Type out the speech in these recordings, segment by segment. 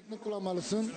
Teknik kullanmalısın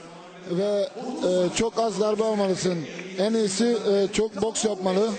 ve e, çok az darbe almalısın. En iyisi e, çok boks yapmalı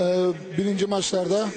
e, birinci maçlarda.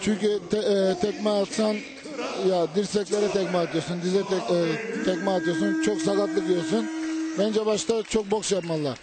Çünkü te, e, tekme atsan ya dirseklere tekme atıyorsun, dize tek, e, tekme atıyorsun, çok sakatlık yiyorsun. Bence başta çok boks yapmalılar.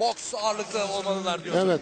Boks ağırlıklı olmalılar diyorsun. Evet.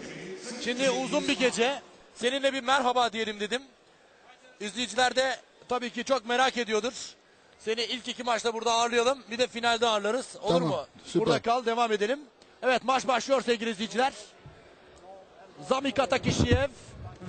Şimdi uzun bir gece. Seninle bir merhaba diyelim dedim. İzleyiciler de tabii ki çok merak ediyordur. Seni ilk iki maçta burada ağırlayalım. Bir de finalde ağırlarız. Olur Tamam, mu? süper. Burada kal devam edelim. Evet maç başlıyor sevgili izleyiciler. Zamik Atakişiyev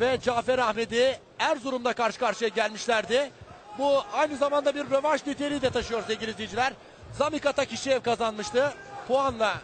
ve Cafer Ahmedi Erzurum'da karşı karşıya gelmişlerdi. Bu aynı zamanda bir rövanş niteliği de taşıyor sevgili izleyiciler. Zamik Atakişiyev kazanmıştı puanla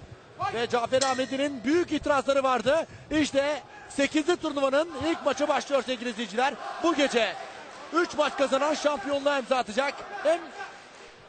ve Cafer Ahmedi'nin büyük itirazları vardı. İşte 8. turnuvanın ilk maçı başlıyor sevgili izleyiciler. Bu gece 3 maç kazanan şampiyonluğa imza atacak. Hem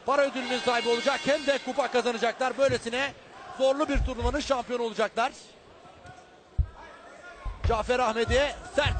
para ödülünün sahibi olacak hem de kupa kazanacaklar. Böylesine zorlu bir turnuvanın şampiyonu olacaklar. Cafer Ahmet'e sert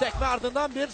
tekme ardından bir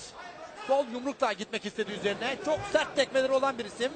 sol yumrukla gitmek istedi üzerine. Çok sert tekmeleri olan bir isim.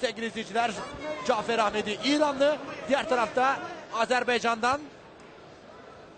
Sevgili izleyiciler Cafer Ahmet'i İranlı. Diğer tarafta Azerbaycan'dan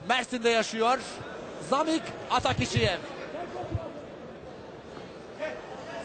Mersin'de yaşıyor. Zamik Atakişiyev.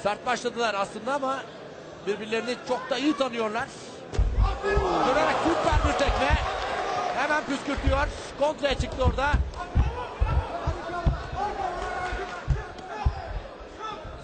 Sert başladılar aslında ama birbirlerini çok da iyi tanıyorlar. Dönerek süper bir tekme. Hemen püskürtüyor. Kontraya çıktı orada.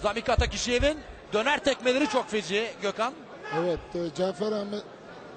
Zamik Atakişiyev'in döner tekmeleri çok feci Gökhan. Evet, e, Cafer Ahmet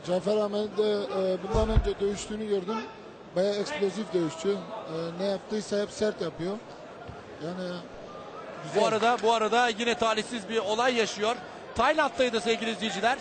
Cafer Ahmet de e, bundan önce dövüştüğünü gördüm. Bayağı eksplozif dövüşçü. E, ne yaptıysa hep sert yapıyor. Yani güzel. Bu arada bu arada yine talihsiz bir olay yaşıyor. Tayland'daydı sevgili izleyiciler.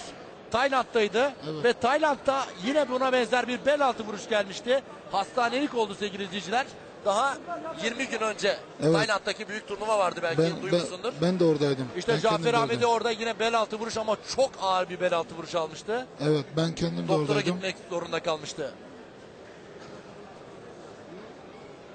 Tayland'daydı Evet. ve Tayland'da yine buna benzer bir bel altı vuruş gelmişti. Hastanelik oldu sevgili izleyiciler. Daha 20 gün önce Evet. Tayland'daki büyük turnuva vardı belki ben, ben, duymuşsundur. ben de oradaydım. İşte Ben Cafer de Ahmet'i orada yine bel altı vuruş ama çok ağır bir bel altı vuruş almıştı. Evet, ben kendim de Doktora oradaydım. gitmek zorunda kalmıştı.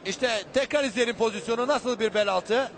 İşte tekrar izleyelim pozisyonu nasıl bir bel altı.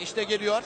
İşte geliyor.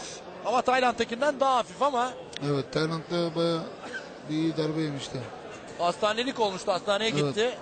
Ama Tayland'dakinden daha hafif ama Evet, Tayland'da bayağı bir iyi darbe yemişti. hastanelik olmuştu. Hastaneye Evet. gitti.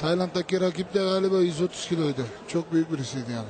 Tayland'daki rakip de galiba 130 kiloydu. Çok büyük birisiydi yani.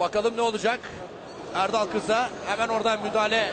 Bakalım ne olacak. Erdal Kısa hemen oradan müdahale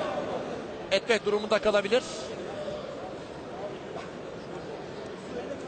etmek durumunda kalabilir.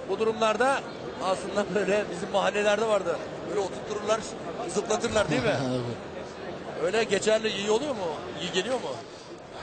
Bu durumlarda aslında böyle bizim mahallelerde vardı. Böyle oturtururlar, zıplatırlar değil mi? Öyle geçerli iyi oluyor mu? İyi geliyor mu?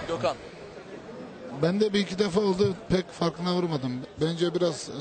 Gökhan. Ben de bir iki defa oldu pek farkına vurmadım. Bence biraz e,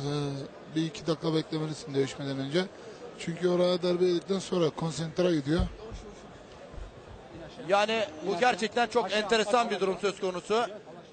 bir iki dakika beklemelisin dövüşmeden önce. Çünkü oraya darbe yedikten sonra konsantre gidiyor. Yani bu gerçekten çok enteresan bir durum söz konusu.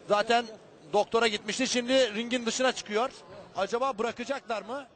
Zaten doktora gitmişti. Şimdi ringin dışına çıkıyor. Acaba bırakacaklar mı?